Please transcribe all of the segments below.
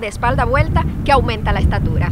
de espalda vuelta que aumenta la estatura.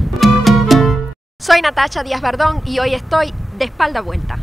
Soy Natacha Díaz Bardón y hoy estoy de espalda vuelta.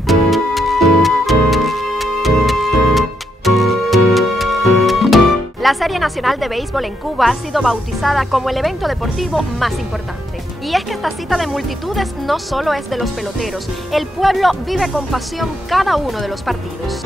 La Serie Nacional de Béisbol en Cuba ha sido bautizada como el evento deportivo más importante. Y es que esta cita de multitudes no solo es de los peloteros, el pueblo vive con pasión cada uno de los partidos.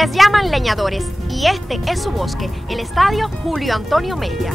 Les llaman leñadores y este es su bosque, el estadio Julio Antonio Mella.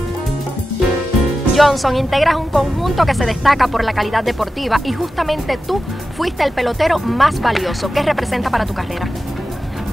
Johnson, integras un conjunto que se destaca por la calidad deportiva y justamente tú fuiste el pelotero más valioso. ¿Qué representa para tu carrera?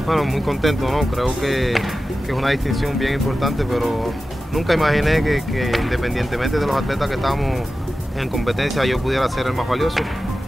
Bueno, muy contento, ¿no? Creo que, es una distinción bien importante, pero nunca imaginé que, independientemente de los atletas que estábamos en competencia yo pudiera ser el más valioso.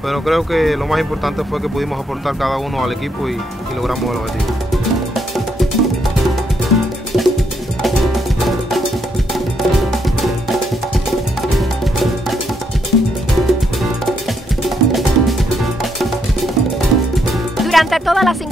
Pero creo que lo más importante fue que pudimos aportar cada uno al equipo y logramos el objetivo.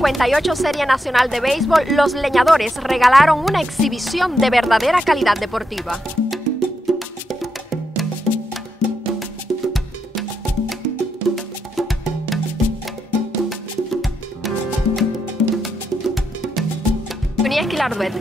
58 Serie Nacional de Béisbol, los leñadores regalaron una exhibición de verdadera calidad deportiva.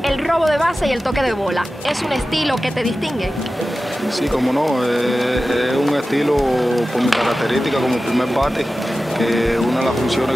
el robo de base y el toque de bola, ¿es un estilo que te distingue? Sí, como no, es, un estilo con mi característica como primer bate, que una de las funciones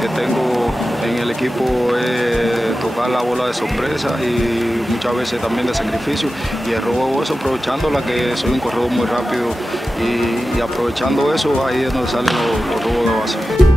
que, tengo en el equipo es tocar la bola de sorpresa y muchas veces también de sacrificio y el robo eso aprovechando la que soy un corredor muy rápido y, aprovechando eso ahí es donde salen los robos de base.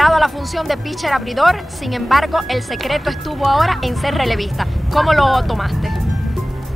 A la función de pitcher abridor, sin embargo, el secreto estuvo ahora en ser relevista. ¿Cómo lo tomaste?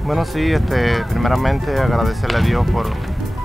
Bueno, sí, este, primeramente agradecerle a Dios por,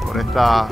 por, esta,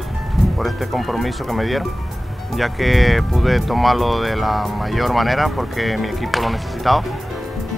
por este compromiso que me dieron, ya que pude tomarlo de la mayor manera porque mi equipo lo necesitaba.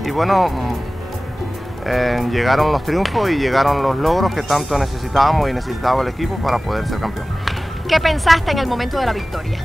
Y bueno, eh, llegaron los triunfos y llegaron los logros que tanto necesitábamos y necesitaba el equipo para poder ser campeón. ¿Qué pensaste en el momento de la victoria?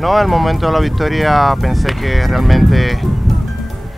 No, el momento de la victoria pensé que realmente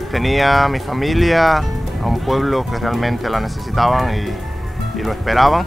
tenía a mi familia, a un pueblo que realmente la necesitaban y, lo esperaban.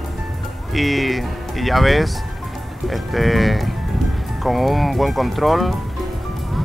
Y, ya ves, este, con un buen control,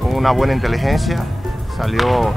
con una buena inteligencia, salió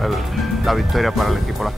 la victoria para el equipo Las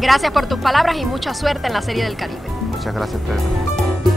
Gracias por tus palabras y mucha suerte en la Serie del Caribe. Muchas gracias, Pedro.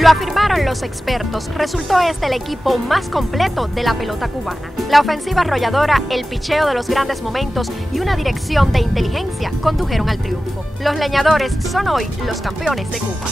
Lo afirmaron los expertos, resultó este el equipo más completo de la pelota cubana. La ofensiva arrolladora, el picheo de los grandes momentos y una dirección de inteligencia condujeron al triunfo. Los leñadores son hoy los campeones de Cuba.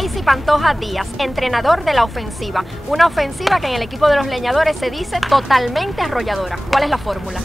y Pantoja Díaz, entrenador de la ofensiva. Una ofensiva que en el equipo de los leñadores se dice totalmente arrolladora. ¿Cuál es la fórmula?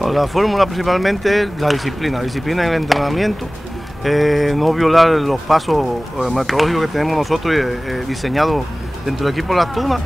La fórmula principalmente es la disciplina, disciplina en el entrenamiento, eh, no violar los pasos eh, metodológicos que tenemos nosotros eh, diseñados dentro del equipo de las Tunas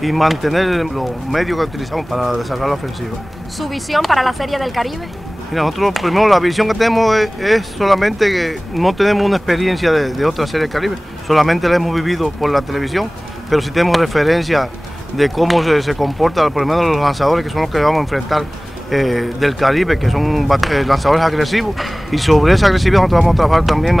y mantener los medios que utilizamos para desarrollar la ofensiva. ¿Su visión para la Serie del Caribe? Mira, nosotros primero la visión que tenemos es, solamente que no tenemos una experiencia de, otra Serie del Caribe, solamente la hemos vivido por la televisión, pero sí tenemos referencia de cómo se, se comporta, por lo menos los lanzadores que son los que vamos a enfrentar eh, del Caribe, que son eh, lanzadores agresivos, y sobre esa agresividad nosotros vamos a trabajar también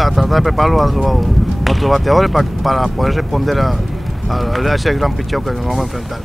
a tratar de preparar a, nuestros bateadores para, poder responder a, a, ese gran picheo que nos vamos a enfrentar.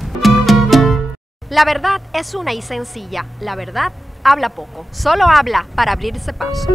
La verdad es una y sencilla, la verdad habla poco, solo habla para abrirse paso.